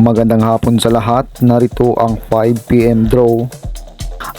Magandang hapon sa lahat. Narito ang 5pm draw.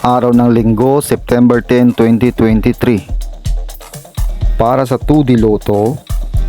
Araw ng linggo, September 10, 2023. Para sa 2D Lotto,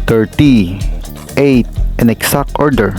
30, 8, in exact order.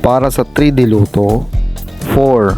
Para sa 3D Lotto, 4,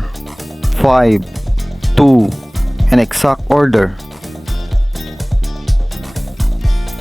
5, 2, in exact order.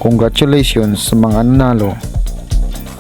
Congratulations sa mga nanalo.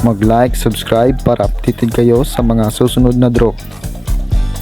Mag-like, subscribe para updated kayo sa mga susunod na draw.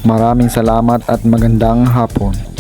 Maraming salamat at magandang hapon.